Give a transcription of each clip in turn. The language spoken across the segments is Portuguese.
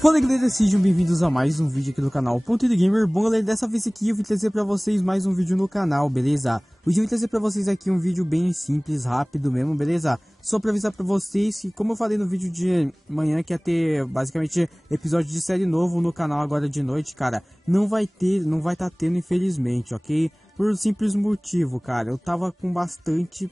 Fala galera, sejam bem-vindos a mais um vídeo aqui do canal Ponto de Gamer. Bom galera, dessa vez aqui eu vim trazer pra vocês mais um vídeo no canal, beleza? Hoje eu vim trazer pra vocês aqui um vídeo bem simples, rápido mesmo, beleza? Só pra avisar pra vocês que, como eu falei no vídeo de manhã, que ia ter basicamente episódio de série novo no canal agora de noite, cara, não vai ter, não vai estar tá tendo infelizmente, ok? Por um simples motivo, cara, eu tava com bastante,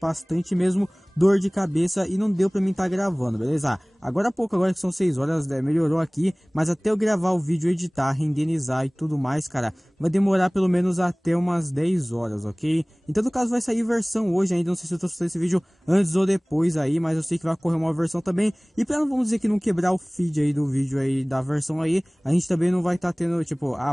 bastante mesmo dor de cabeça e não deu pra mim estar tá gravando, beleza? Agora há pouco, agora que são 6 horas, né, melhorou aqui, mas até eu gravar o vídeo, editar, renderizar e tudo mais, cara, vai demorar pelo menos até umas 10 horas, ok? Então, no caso, vai sair versão hoje ainda, não sei se eu tô fazendo esse vídeo antes ou depois aí, mas eu sei que vai correr uma versão também. E pra não vamos dizer que não quebrar o feed aí do vídeo aí, da versão aí, a gente também não vai estar tá tendo, tipo, ah,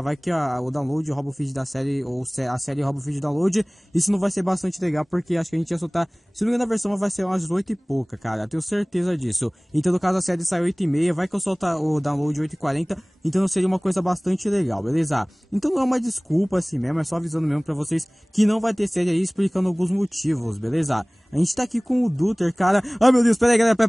vai que o download rouba o feed da série, ou a série rouba o feed download, isso não vai ser bastante legal, porque acho que a gente ia soltar, se não me engano a versão vai ser umas 8 e pouca, cara, tenho certeza disso. Então, caso a série sai 8 e meia, vai que eu soltar o download 8 e 40, então seria uma coisa bastante legal, beleza? Então não é uma desculpa assim mesmo, é só avisando mesmo pra vocês que não vai ter série aí explicando alguns motivos, beleza? A gente tá aqui com o Duter, cara. Ai meu Deus, peraí, galera, peraí,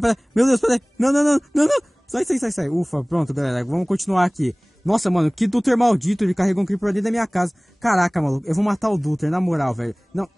peraí. Meu Deus, peraí. Não, não, não, não, não. Sai, sai, sai, sai. Ufa, pronto, galera, vamos continuar aqui. Nossa, mano, que Duter maldito, ele carregou um creeper dentro da minha casa. Caraca, maluco, eu vou matar o Duter, na moral, velho. Não.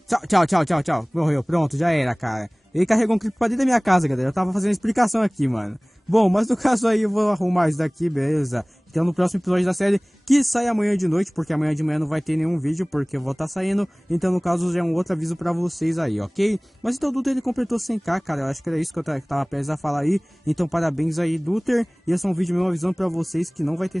Tchau, tchau, tchau, tchau, tchau. Morreu, pronto, já era, cara. Ele carregou um clipe pra dentro da minha casa, galera. Eu tava fazendo explicação aqui, mano. Bom, mas no caso aí eu vou arrumar isso daqui, beleza? Então no próximo episódio da série, que sai amanhã de noite, porque amanhã de manhã não vai ter nenhum vídeo, porque eu vou estar tá saindo. Então no caso já é um outro aviso pra vocês aí, ok? Mas então o Duter ele completou 100k, cara. Eu acho que era isso que eu tava prestes a falar aí. Então parabéns aí, Duter. E esse é um vídeo mesmo avisando pra vocês que não vai ter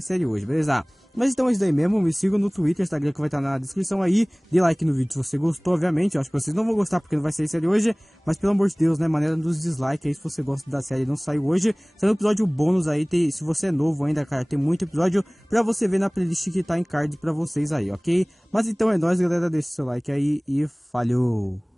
série hoje, beleza? Mas então é isso daí mesmo, me sigam no Twitter, Instagram que vai estar na descrição aí. Dê like no vídeo se você gostou, obviamente. Eu acho que vocês não vão gostar porque não vai sair série hoje. Mas pelo amor de Deus, né? Maneira dos dislikes aí se você gosta da série não saiu hoje. Sai um episódio bônus aí, tem, se você é novo ainda, cara, tem muito episódio pra você ver na playlist que tá em card pra vocês aí, ok? Mas então é nóis, galera. Deixa seu like aí e falhou!